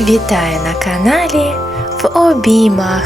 Вітаю на каналі в обіймах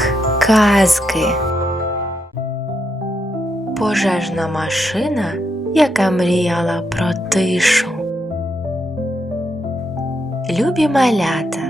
казки. Пожежна машина, яка мріяла про тишу. Любі малята,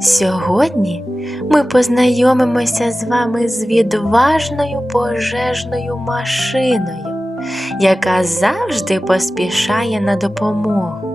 сьогодні ми познайомимося з вами з відважною пожежною машиною, яка завжди поспішає на допомогу.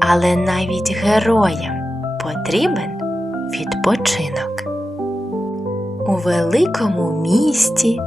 Але навіть героям потрібен відпочинок. У великому місті,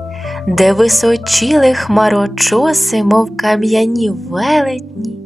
де височіли хмарочоси, мов кам'яні велетні,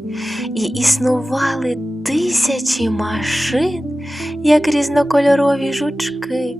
і існували тисячі машин, як різнокольорові жучки,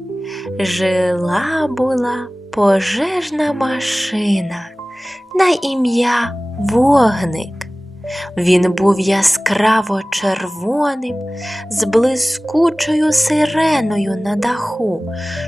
жила була пожежна машина на ім'я Вогник. Він був яскраво червоним, з блискучою сиреною на даху,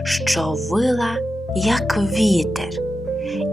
що вила, як вітер,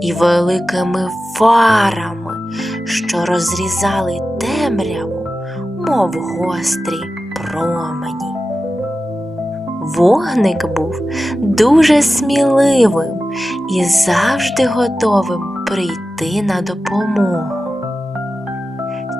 і великими фарами, що розрізали темряву, мов гострі промені. Вогник був дуже сміливим і завжди готовим прийти на допомогу.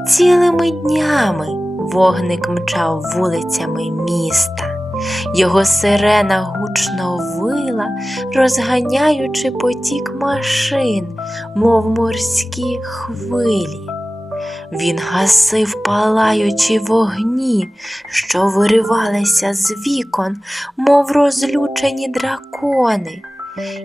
Цілими днями вогник мчав вулицями міста. Його сирена гучно вила, розганяючи потік машин, мов морські хвилі. Він гасив палаючі вогні, що виривалися з вікон, мов розлючені дракони,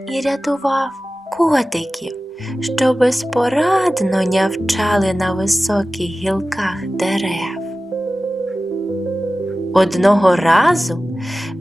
і рятував котиків що безпорадно нявчали на високих гілках дерев. Одного разу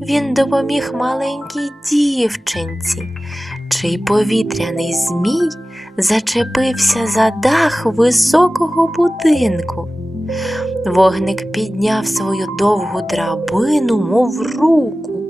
він допоміг маленькій дівчинці, чий повітряний змій зачепився за дах високого будинку. Вогник підняв свою довгу драбину, мов руку,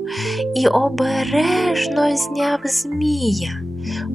і обережно зняв змія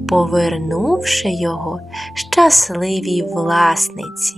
повернувши його щасливій власниці.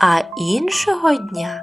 А іншого дня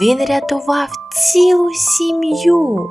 він рятував цілу сім'ю,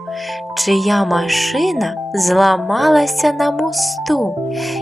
чия машина зламалася на мосту,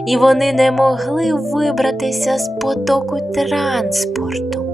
і вони не могли вибратися з потоку транспорту.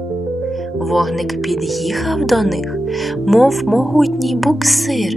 Вогник під'їхав до них, мов могутній буксир,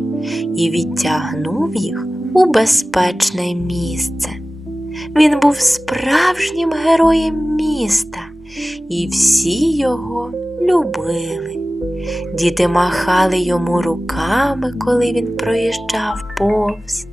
і відтягнув їх у безпечне місце. Він був справжнім героєм міста, і всі його любили. Діти махали йому руками, коли він проїжджав повз,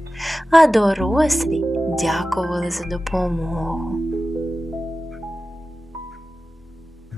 а дорослі дякували за допомогу.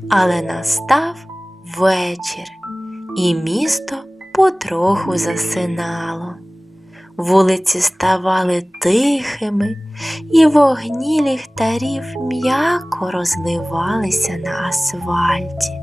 Але настав вечір, і місто потроху засинало. Вулиці ставали тихими, і вогні ліхтарів м'яко розливалися на асфальті,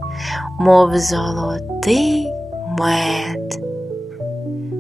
мов золотий мед.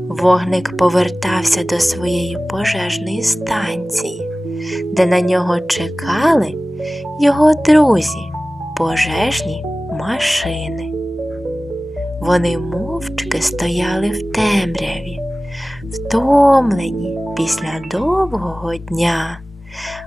Вогник повертався до своєї пожежної станції, де на нього чекали його друзі, пожежні машини. Вони мовчки стояли в темряві втомлені після довгого дня,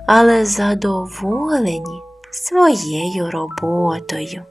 але задоволені своєю роботою.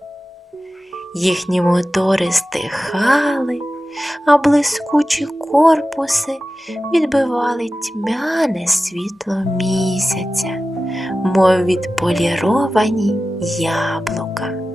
Їхні мотори стихали, а блискучі корпуси відбивали тьмяне світло місяця, мов відполіровані яблука.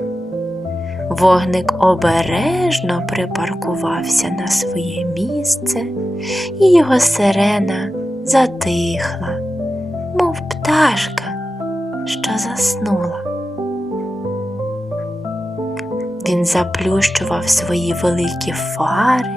Вогник обережно припаркувався на своє місце, і його сирена затихла, мов пташка, що заснула. Він заплющував свої великі фари,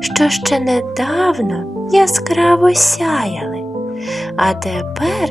що ще недавно яскраво сяяли, а тепер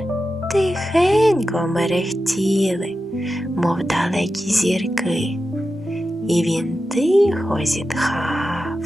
тихенько мерехтіли, мов далекі зірки і він тихо зітхав.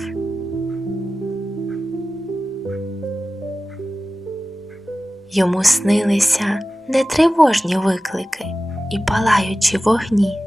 Йому снилися не тривожні виклики і палаючі вогні,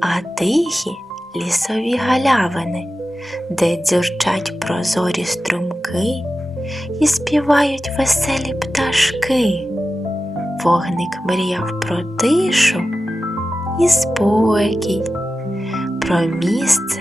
а тихі лісові галявини, де дзюрчать прозорі струмки і співають веселі пташки. Вогник мріяв про тишу і спокій, про місце,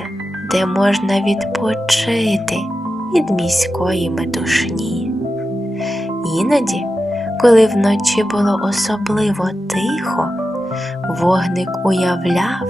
де можна відпочити від міської метушні. Іноді, коли вночі було особливо тихо, вогник уявляв,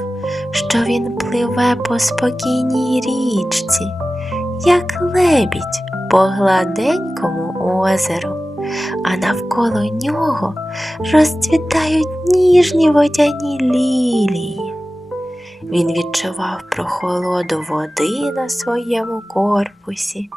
що він пливе по спокійній річці, як лебідь по гладенькому озеру, а навколо нього розцвітають ніжні водяні лілії. Він відчував прохолоду води на своєму корпусі,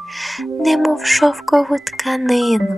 немов шовкову тканину,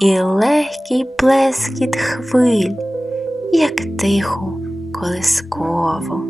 і легкий плескіт хвиль, як тиху колискову.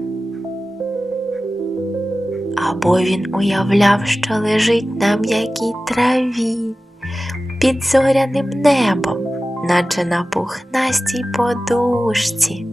Або він уявляв, що лежить на м'якій траві під зоряним небом, наче на пухнастій подушці,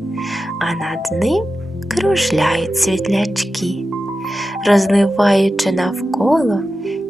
а над ним кружляють світлячки, розливаючи навколо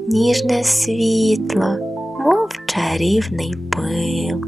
ніжне світло, мов чарівний пил.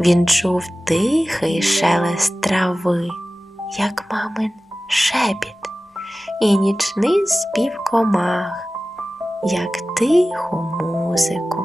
Він чув тихий шелест трави, як мамин шепіт, і нічний спів комах, як тиху музику.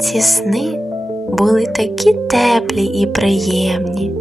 Ці сни були такі теплі і приємні,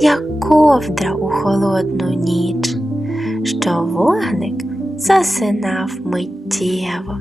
як ковдра у холодну ніч, що вогник засинав миттєво.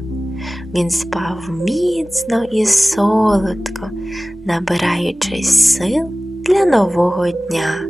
Він спав міцно і солодко, набираючись сил для нового дня,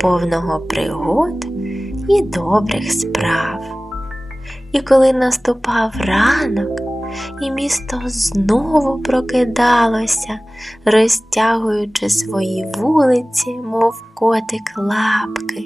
повного пригод і добрих справ. І коли наступав ранок, і місто знову прокидалося, розтягуючи свої вулиці, мов котик лапки.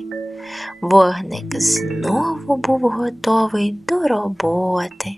Вогник знову був готовий до роботи.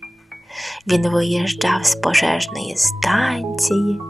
Він виїжджав з пожежної станції,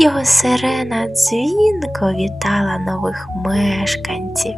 його сирена дзвінко вітала нових мешканців,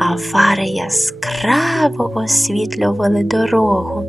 а фари яскраво освітлювали дорогу,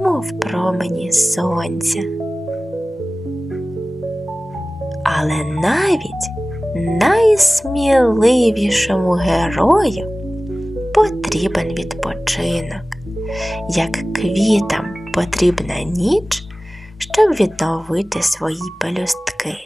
мов промені сонця. Але навіть найсміливішому герою потрібен відпочинок, як квітам потрібна ніч, щоб відновити свої пелюстки.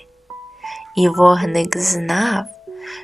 І вогник знав,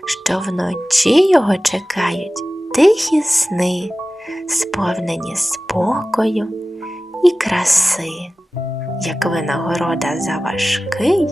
що вночі його чекають тихі сни, сповнені спокою і краси, як винагорода за важкий,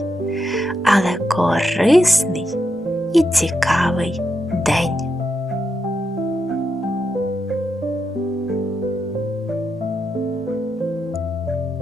але корисний і цікавий день.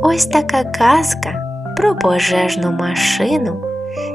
Ось така казка про пожежну машину,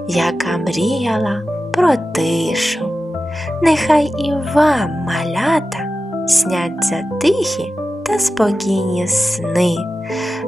яка мріяла про тишу. Нехай і вам, малята, сняться тихі та спокійні сни,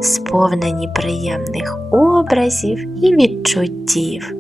сповнені приємних образів і відчуттів,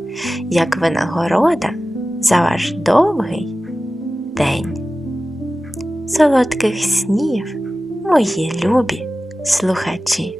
як винагорода за ваш довгий день. Солодких снів, мої любі слухачі!